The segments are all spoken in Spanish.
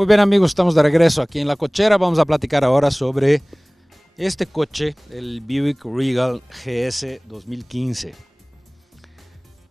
Muy bien amigos, estamos de regreso aquí en la cochera. Vamos a platicar ahora sobre este coche, el Buick Regal GS 2015.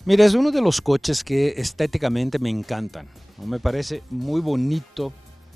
Mira, es uno de los coches que estéticamente me encantan. Me parece muy bonito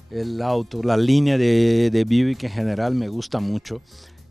el auto, la línea de, de Buick en general me gusta mucho.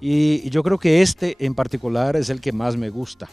Y yo creo que este en particular es el que más me gusta.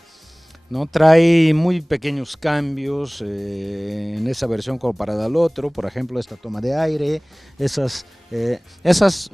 ¿No? Trae muy pequeños cambios eh, en esa versión comparada al otro, por ejemplo esta toma de aire, esas, eh, esas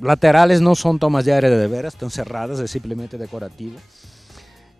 laterales no son tomas de aire de veras, están cerradas, es simplemente decorativo.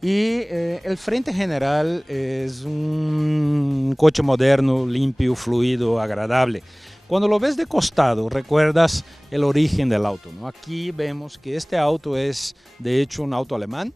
Y eh, el frente general es un coche moderno, limpio, fluido, agradable. Cuando lo ves de costado, recuerdas el origen del auto. ¿no? Aquí vemos que este auto es de hecho un auto alemán,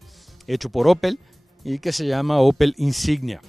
hecho por Opel, y que se llama Opel Insignia.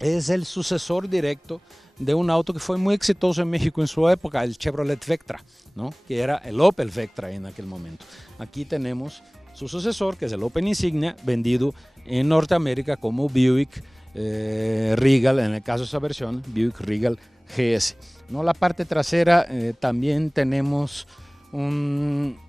Es el sucesor directo de un auto que fue muy exitoso en México en su época, el Chevrolet Vectra, ¿no? que era el Opel Vectra en aquel momento. Aquí tenemos su sucesor, que es el Opel Insignia, vendido en Norteamérica como Buick eh, Regal, en el caso de esa versión, Buick Regal GS. ¿no? La parte trasera eh, también tenemos un,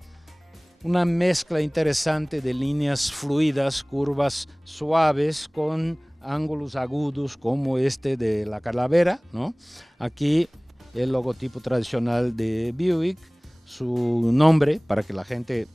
una mezcla interesante de líneas fluidas, curvas suaves con ángulos agudos como este de la calavera. ¿no? Aquí el logotipo tradicional de Buick, su nombre para que la gente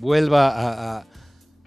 vuelva a,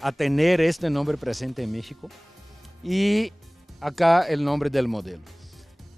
a tener este nombre presente en México y acá el nombre del modelo.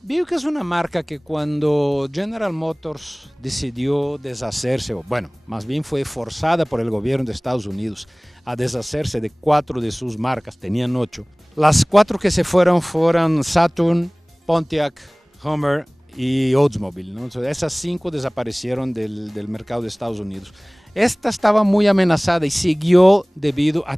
Buick es una marca que cuando General Motors decidió deshacerse, o bueno, más bien fue forzada por el gobierno de Estados Unidos a deshacerse de cuatro de sus marcas, tenían ocho. Las cuatro que se fueron fueron Saturn, Pontiac, Hummer y Oldsmobile. ¿no? esas cinco desaparecieron del, del mercado de Estados Unidos. Esta estaba muy amenazada y siguió debido a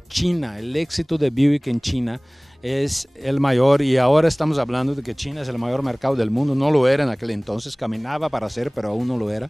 China, el éxito de Buick en China es el mayor y ahora estamos hablando de que China es el mayor mercado del mundo. No lo era en aquel entonces, caminaba para ser, pero aún no lo era.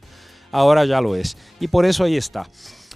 Ahora ya lo es. Y por eso ahí está.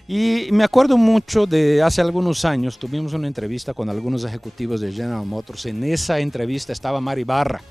Y me acuerdo mucho de hace algunos años, tuvimos una entrevista con algunos ejecutivos de General Motors. En esa entrevista estaba Mari Barra,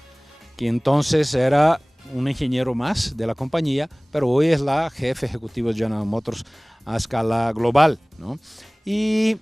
que entonces era un ingeniero más de la compañía, pero hoy es la jefe ejecutiva de General Motors a escala global. ¿no? Y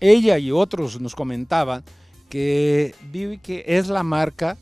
ella y otros nos comentaban que Buick es la marca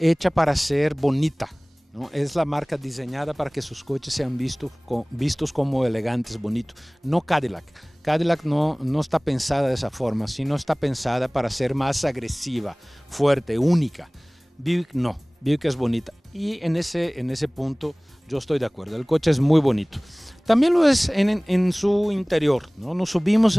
hecha para ser bonita, ¿no? es la marca diseñada para que sus coches sean vistos, como elegantes, bonitos, no Cadillac. Cadillac no, está pensada de esa forma, sino está pensada para ser más agresiva, fuerte, única. Buick no, Buick es bonita. Y en ese, punto yo estoy de acuerdo, el coche es muy bonito. También lo es en, en su interior, ¿no? Nos subimos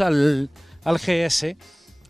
al, al GS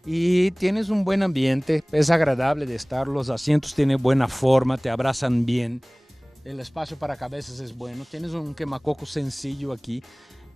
y tienes un buen ambiente, es agradable de estar, los asientos tienen buena forma, te abrazan bien, el espacio para cabezas es bueno, tienes un quemacoco sencillo aquí.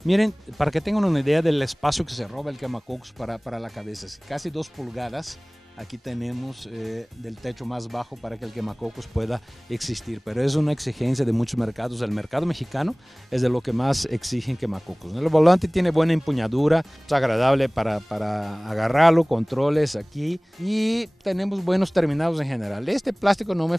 Miren, para que tengan una idea del espacio que se roba el quemacocos para, para la cabeza, casi dos pulgadas Aquí tenemos eh, del techo más bajo para que el quemacocos pueda existir, pero es una exigencia de muchos mercados. El mercado mexicano es de lo que más exigen quemacocos. El volante tiene buena empuñadura, es agradable para, para agarrarlo, controles aquí y tenemos buenos terminados en general. Este plástico no me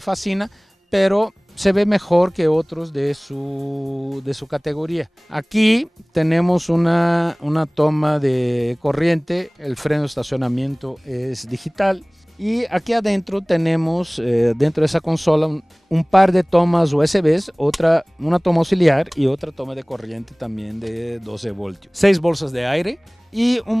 fascina, pero se ve mejor que otros de su, de su categoría. Aquí tenemos una, una toma de corriente, el freno de estacionamiento es digital. Y aquí adentro tenemos, eh, dentro de esa consola, un, par de tomas USBs, otra, una toma auxiliar y otra toma de corriente también de 12 voltios. Seis bolsas de aire y un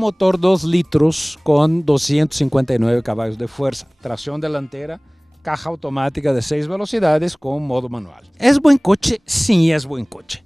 motor 2 litros con 259 caballos de fuerza. Tracción delantera caja automática de 6 velocidades con modo manual. ¿Es buen coche? Sí, es buen coche.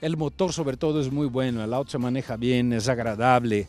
El motor sobre todo es muy bueno, el auto se maneja bien, es agradable,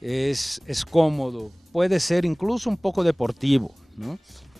es, es cómodo, puede ser incluso un poco deportivo.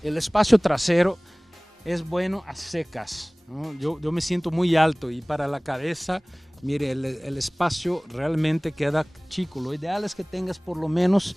El espacio trasero es bueno a secas. Yo, yo, me siento muy alto y para la cabeza, mire, el espacio realmente queda chico. Lo ideal es que tengas por lo menos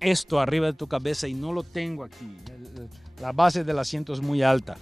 esto arriba de tu cabeza y no lo tengo aquí. La base del asiento es muy alta.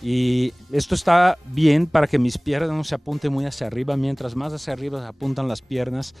Y esto está bien para que mis piernas no se apunten muy hacia arriba. Mientras más hacia arriba se apuntan las piernas,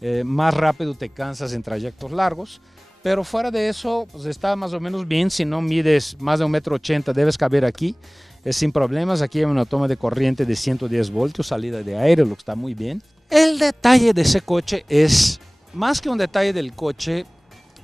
eh, más rápido te cansas en trayectos largos. Pero fuera de eso, pues está más o menos bien. Si no mides más de un metro ochenta, debes caber aquí. Es sin problemas. Aquí hay una toma de corriente de 110 voltios, salida de aire, lo que está muy bien. El detalle de ese coche es, más que un detalle del coche,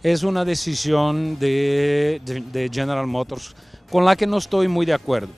es una decisión de, General Motors con la que no estoy muy de acuerdo.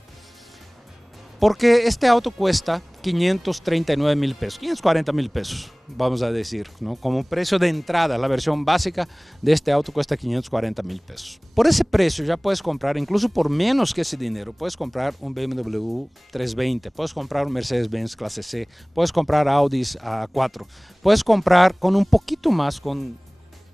Porque este auto cuesta 539 mil pesos, 540 mil pesos, vamos a decir, ¿no? como precio de entrada, la versión básica de este auto cuesta 540 mil pesos. Por ese precio ya puedes comprar, incluso por menos que ese dinero, puedes comprar un BMW 320, puedes comprar un Mercedes-Benz clase C, puedes comprar Audis A4, puedes comprar con un poquito más, con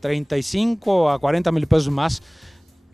35 a 40 mil pesos más,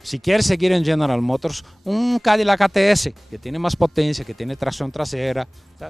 si quieres seguir en General Motors, un Cadillac ATS que tiene más potencia, que tiene tracción trasera,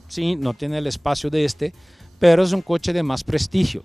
sí, no tiene el espacio de este, pero es un coche de más prestigio.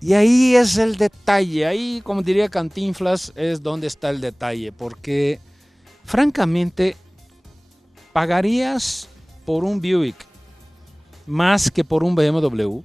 Y ahí es el detalle, ahí como diría Cantinflas es donde está el detalle, porque francamente pagarías por un Buick más que por un BMW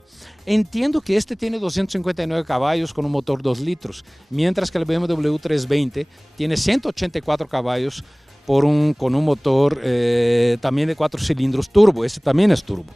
Entiendo que este tiene 259 caballos con un motor 2 litros, mientras que el BMW 320 tiene 184 caballos por un, con un motor eh, también de 4 cilindros turbo. Este también es turbo.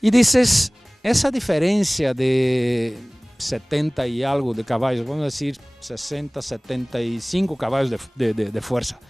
Y dices, esa diferencia de 70 y algo de caballos, vamos a decir 60, 75 caballos de, de, de fuerza,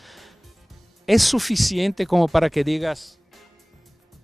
¿es suficiente como para que digas,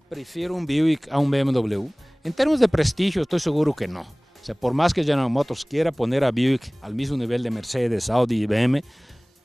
prefiero un Buick a un BMW? En términos de prestigio, estoy seguro que no. O sea, por más que General Motors quiera poner a Buick al mismo nivel de Mercedes, Audi y BMW,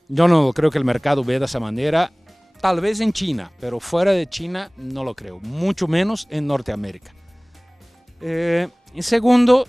yo no creo que el mercado vea de esa manera. Tal vez en China, pero fuera de China no lo creo. Mucho menos en Norteamérica. Eh, en segundo,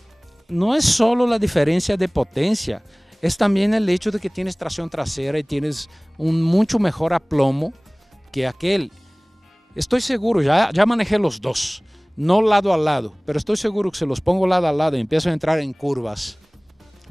no es solo la diferencia de potencia, es también el hecho de que tienes tracción trasera y tienes un mucho mejor aplomo que aquel. Estoy seguro, ya, ya manejé los dos no lado a lado, pero estoy seguro que si los pongo lado a lado y empiezo a entrar en curvas,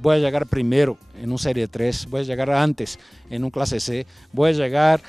voy a llegar primero en un Serie 3, voy a llegar antes en un Clase C, voy a llegar,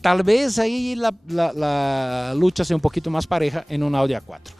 tal vez ahí la, lucha sea un poquito más pareja en un Audi A4,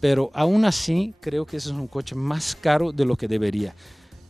pero aún así creo que ese es un coche más caro de lo que debería.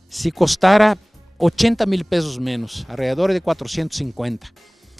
Si costara 80 mil pesos menos, alrededor de 450,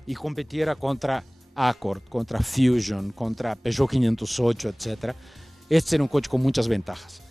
y competiera contra Accord, contra Fusion, contra Peugeot 508, etc. Este era un coche con muchas ventajas.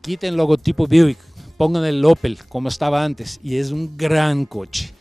Quiten el logotipo Buick, pongan el Opel como estaba antes y es un gran coche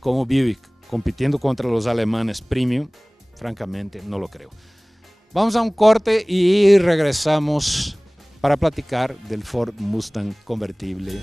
como Buick, compitiendo contra los alemanes premium, francamente no lo creo. Vamos a un corte y regresamos para platicar del Ford Mustang convertible.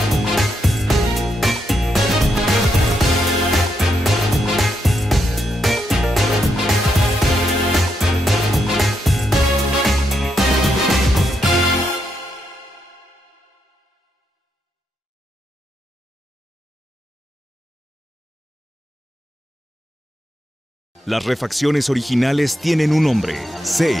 Las refacciones originales tienen un nombre, Safe.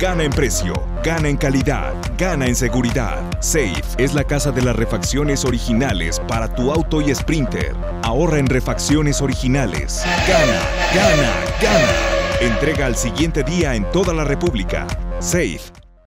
Gana en precio, gana en calidad, gana en seguridad. Safe es la casa de las refacciones originales para tu auto y sprinter. Ahorra en refacciones originales. Gana, gana, gana. Entrega al siguiente día en toda la República. Safe